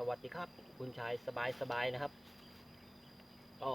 สวัสดีครับ คุณชายสบายสบายนะครับก็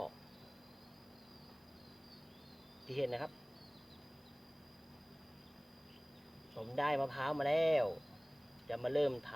ที่เห็นนะครับ ผมได้มะพร้าวมาแล้ว จะมาเริ่มท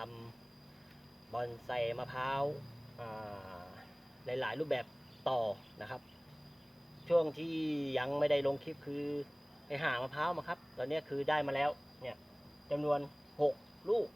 ำบอนไซมะพร้าวาหลาย ๆ รูปแบบต่อนะครับ ช่วงที่ยังไม่ได้ลงคลิปคือไปหามะพร้าวมาครับ ตอนนี้คือได้มาแล้วเนี่ยจำนวนหกลูก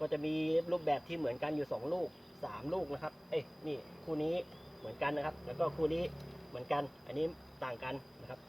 ก็จะมีรูปแบบที่เหมือนกันอยู่สองลูกสามลูกนะครับ เอ้ยนี่คู่นี้เหมือนกันนะครับ แล้วก็คู่นี้เหมือนกัน อันนี้ต่างกันนะครับ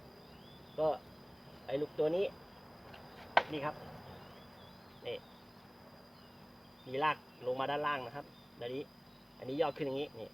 ก็ไอ้ลูกตัวนี้ นี่ครับนี่มีรากลงมาด้านล่างนะครับอันนี้ อันนี้ยอดขึ้นอย่างนี้นี่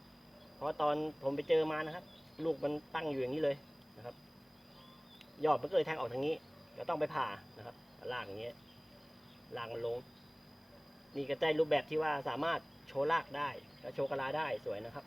เพราะตอนผมไปเจอมานะครับ ลูกมันตั้งอยู่อย่างนี้เลยนะครับ ยอดมันก็เลยแทงออกทางนี้ก็ต้องไปผ่านะครับรากอย่างเงี้ยรากมันลง นี่ก็ได้รูปแบบที่ว่าสามารถโชว์รากได้และโชว์กะลาได้สวยนะครับ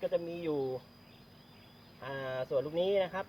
ก็จะมีอยู่ส่วนลูกนี้นะครับ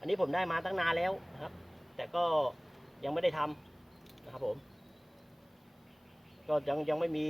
อันนี้ผมได้มาตั้งนานแล้วนะครับ แต่ก็ยังไม่ได้ทำนะครับผม ก็ยังยังไม่มี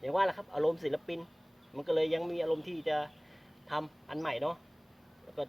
อย่างว่าแหละครับ อารมณ์ศิลปิน มันก็เลยยังมีอารมณ์ที่จะทำอันใหม่เนาะแล้วก็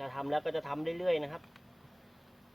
จะทำแล้วก็จะทำเรื่อยๆนะครับ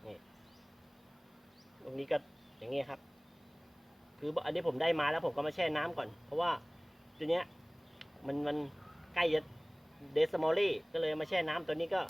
นี่ตรงนี้ก็ อย่างนี้ครับ คืออันนี้ผมได้มาแล้วผมก็มาแช่น้ำก่อน เพราะว่าตัวเนี้ย มันมันใกล้จะเดสมอลลี่ก็เลยมาแช่น้ำตัวนี้ก็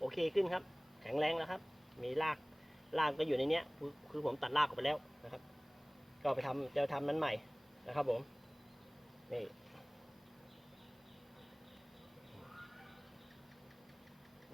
โอเคขึ้นครับ แข็งแรงแล้วครับ มีรากรากก็อยู่ในเนี้ย คือคือผมตัดรากออกไปแล้วนะครับ ก็ไปทำจะทำนั้นใหม่นะครับ ผมนี่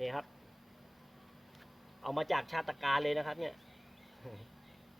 นี่ครับ เอามาจากชาติกาเลยนะครับ เนี่ย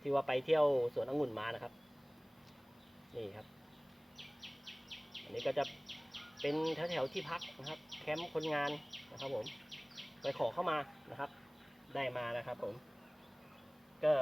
ที่ว่าไปเที่ยวสวนองุ่นมานะครับ นี่ครับ อันนี้ก็จะเป็นแถวๆที่พักนะครับ แคมป์คนงานนะครับ ผม ไปขอเข้ามานะครับ ได้มานะครับ ผม ก็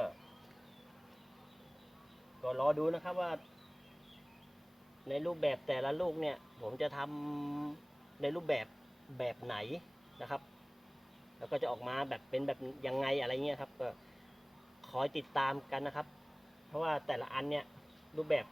ก็รอดูนะครับว่า ในรูปแบบแต่ละลูกเนี่ย ผมจะทำในรูปแบบแบบไหนนะครับ แล้วก็จะออกมาแบบเป็นแบบยังไงอะไรเงี้ยครับก็ คอยติดตามกันนะครับ เพราะว่าแต่ละอันเนี่ยรูปแบบ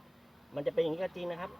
มันจะเป็นอย่างนี้ก็จริงนะครับ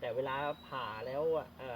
แต่เวลาผ่าแล้ว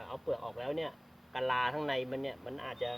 เอาเปลือกออกแล้วเนี่ยกะลาข้างในมันเนี่ยมันอาจจะ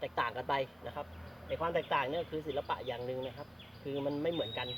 แตกต่างกันไปนะครับในความแตกต่างเนี่ยคือศิลปะอย่างหนึ่งนะครับ คือมันไม่เหมือนกัน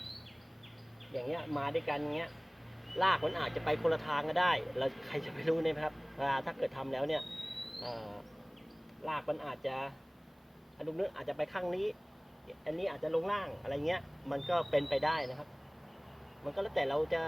อย่างเงี้ยมาด้วยกันเงี้ยลากมันอาจจะไปคนละทางก็ได้เราใครจะไปรู้เนี่ยครับถ้าเกิดทำแล้วเนี่ยลากมันอาจจะอันนู้นอาจจะไปข้างนี้ อันนี้อาจจะลงล่างอะไรเงี้ย มันก็เป็นไปได้นะครับ มันก็แล้วแต่เราจะ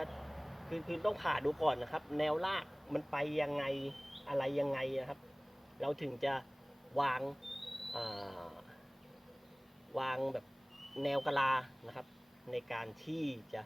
คือคือต้องผ่าดูก่อนนะครับ แนวลากมันไปยังไงอะไรยังไงนะครับ เราถึงจะวางาวางแบบแนวกะลานะครับ ในการที่จะ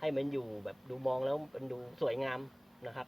ให้มันอยู่แบบดูมองแล้วมันดูสวยงามนะครับ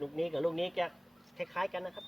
ลูกนี้กับลูกนี้จะคล้ายๆกันนะครับ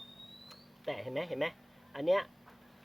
แต่เห็นไหมเห็นไหมอันเนี้ย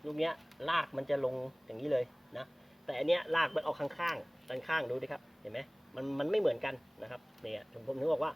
ลูกเนี้ยรากมันจะลงอย่างนี้เลยนะแต่อันเนี้ยรากมันออกข้างๆด้านข้างดูดิครับเห็นไหมมันมันไม่เหมือนกันนะครับเนี่ยผมผมถึงบอกว่า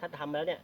ถ้าทำแล้วเนี่ย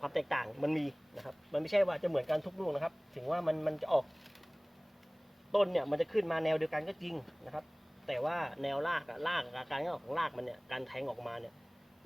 ความแตกต่างมันมีนะครับ มันไม่ใช่ว่าจะเหมือนกันทุกลูกนะครับ ถึงว่ามันมันจะออก ต้นเนี่ยมันจะขึ้นมาแนวเดียวกันก็จริงนะครับ แต่ว่าแนวรากอะรากอะการออกของรากมันเนี่ยการแทงออกมาเนี่ย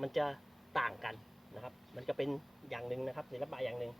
มันจะต่างกันนะครับ มันจะเป็นอย่างหนึ่งนะครับศิลปะอย่างหนึ่ง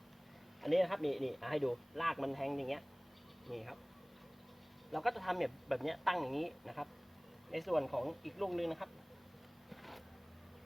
อันนี้นะครับนี่นี่ให้ดูรากมันแทงอย่างเงี้ยนี่ครับ เราก็จะทำแบบแบบเนี้ยตั้งอย่างนี้นะครับ ในส่วนของอีกลูกนึงนะครับ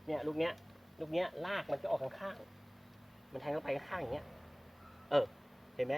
เนี่ยลูกเนี้ยลูกเนี้ยรากมันจะออกข้างๆมันแทงเข้าไปข้างอย่างเงี้ย เออ เห็นไหม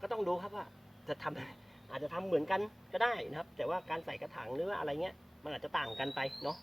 ก็ต้องดูครับว่า จะทำอาจจะทำเหมือนกันก็ได้นะครับ แต่ว่าการใส่กระถางหรือว่าอะไรเงี้ย มันอาจจะต่างกันไปเนาะ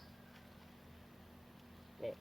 เนี่ย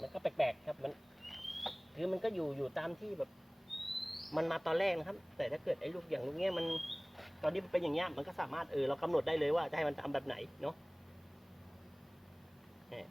มันก็แปลกๆครับมัน คือมันก็อยู่อยู่ตามที่แบบ มันมาตอนแรกนะครับ แต่ถ้าเกิดไอ้ลูกอย่างลูกเนี้ยมัน ตอนนี้มันเป็นอย่างเงี้ยมันก็สามารถเออเรากำหนดได้เลยว่าจะให้มันทำแบบไหนเนาะนี่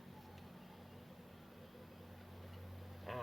อ่า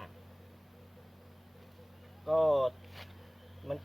ก็มัน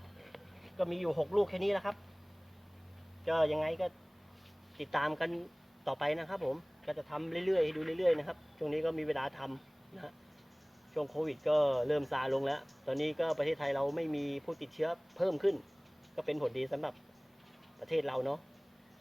ก็มีอยู่หกลูกแค่นี้แหละครับ ก็ยังไงก็ติดตามกันต่อไปนะครับ ผมก็จะทำเรื่อยๆให้ดูเรื่อยๆนะครับช่วงนี้ก็มีเวลาทำนะฮะ ช่วงโควิดก็เริ่มซาลงแล้ว ตอนนี้ก็ประเทศไทยเราไม่มีผู้ติดเชื้อเพิ่มขึ้น ก็เป็นผลดีสำหรับประเทศเราเนาะ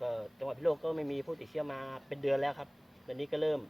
ก็จังหวัดพิโลกก็ไม่มีผู้ติดเชื้อมาเป็นเดือนแล้วครับ ตอนนี้ก็เริ่ม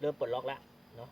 เริ่มปลดล็อกแล้วเนาะ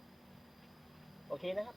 โอเคนะครับ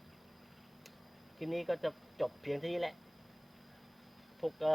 คลิปนี้ก็จะจบเพียงเท่านี้แหละ พวกก็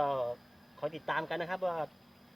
ขอติดตามกันนะครับ ว่า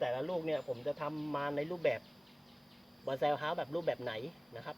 แต่ละลูกเนี่ยผมจะทำมาในรูปแบบบอนไซเฮาส์แบบรูปแบบไหนนะครับ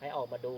ให้ออกมาดู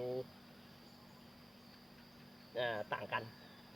ต่างกัน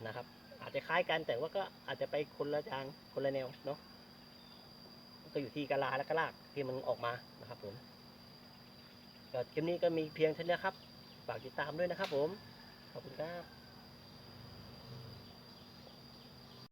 นะครับ อาจจะคล้ายกันแต่ว่าก็อาจจะไปคนละทางคนละแนวเนาะก็อยู่ที่กะลาและกะลากที่มันออกมานะครับผมก็คลิปนี้ก็มีเพียงเท่านี้ครับฝากติดตามด้วยนะครับผมขอบคุณครับ